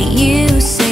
you. So